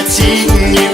прекрати, не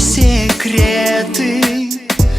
секреты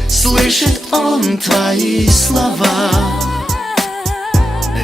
Слышит он твои слова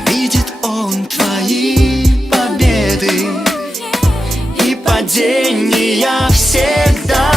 Видит он твои победы И падения всегда.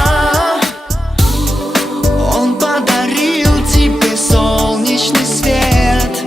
Он подарил тебе солнечный свет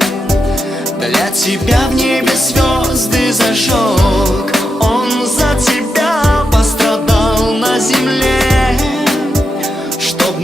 Для тебя в небе звезды зажег. Он за тебя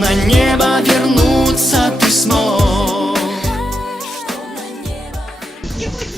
на небо вернуться ты смог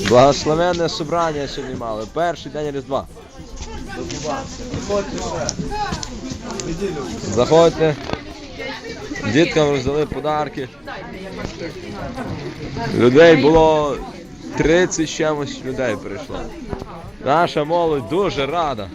Благословенне собрання сьогодні мали. Перший день Різдва. Заходьте. Діткам роздали подарки. Людей було 30 з чимось людей прийшло. Наша молодь дуже рада.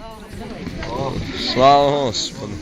Слава Господу.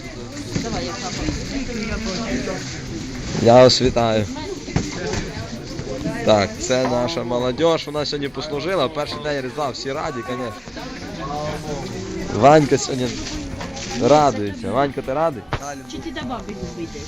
Я вас вітаю. Так, це наша молодь, вона сьогодні послужила, перший день Різдва, всі раді, звісно. Ванька сьогодні радується. Ванька, ти радий? Чи ти до баби вийдеш?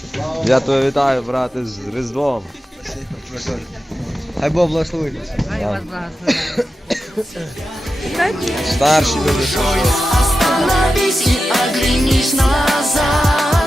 Я тебе вітаю, брате, з Різдвом. Хай Бог благословить. Так. Старші люди. Остановись и оглянись назад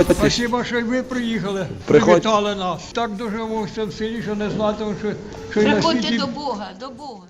Спасибо, що й ви приїхали. Приходь. Привітали нас. Так доживався в селі, що не знати, що, що й на Приходьте світі до Бога, до Бога.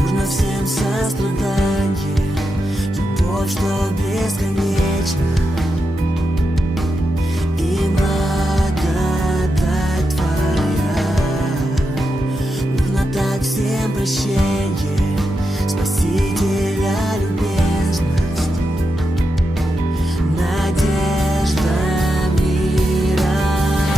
Нужно всем сострадание, любовь, что бесконечна,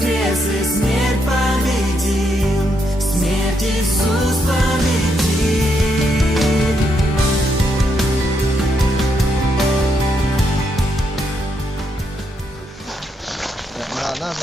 Воскрес и смерть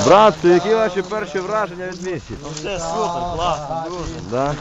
Братці, які ваші перші враження від місії? Все супер, класно, дуже. Да?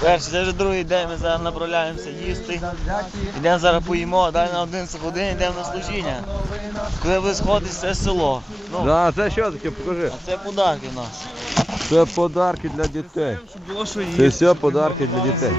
Перший, це вже другий день, ми зараз направляємося їсти. Йдемо зараз поїмо, далі на 11 годин йдемо на служіння. Коли ви сходите, це село. Ну, Да, це що таке? Покажи. а це подарки в нас. Це подарки для дітей. Це все подарки для дітей.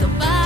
The. Padre.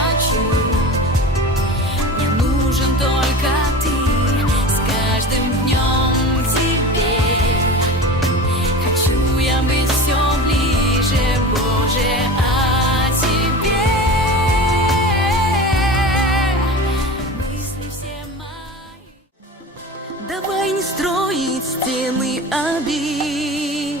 Обид.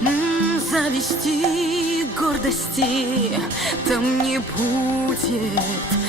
М, Зависти, гордости. Там не будет.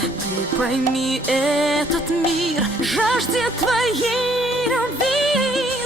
Ты пойми, этот мир жаждет твоей любви.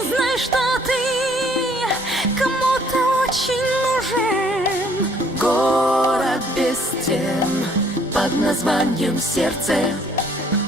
Знай, что ты кому-то очень нужен. Город без стен под названием сердце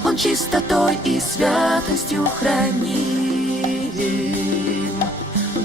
Он чистотой и святостью храним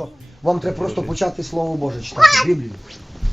що вам треба просто почати Слово Боже читати, Біблію,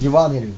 Євангелію.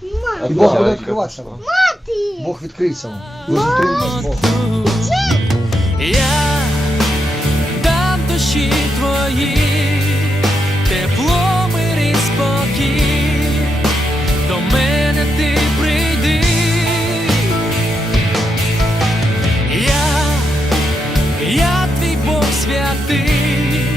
І Бог буде відкриватися вам. Бог відкриється вам. Ви зустрінетесь з Богом. Я дам душі твої,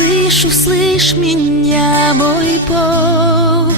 Услышь, услышь меня, мой Бог.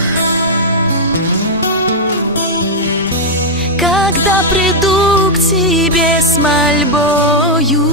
Когда приду к тебе с мольбою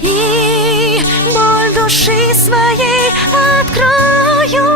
И боль души своей открою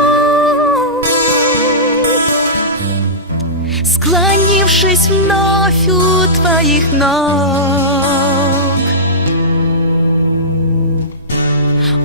Склонившись вновь у твоих ног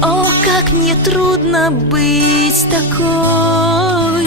О, как мне трудно быть такой,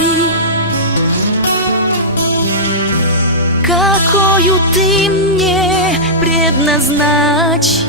какую ты мне предназначил.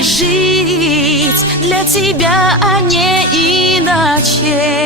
Жить для тебя, а не иначе.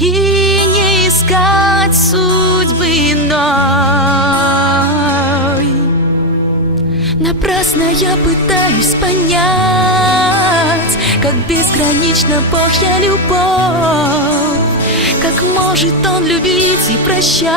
И не искать судьбы иной. Напрасно я пытаюсь понять, как безгранична Божья любовь, как может Он любить и прощать,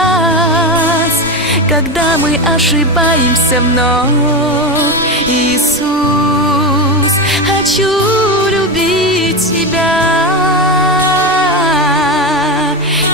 когда мы ошибаемся вновь. Иисус, хочу любить Тебя.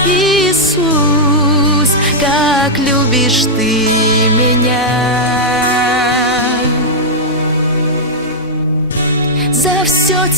Иисус, как любишь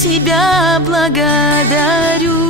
тебя благодарю.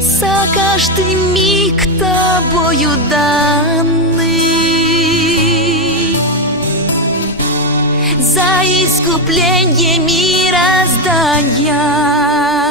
За каждый миг тобою данный. За искупление мироздания.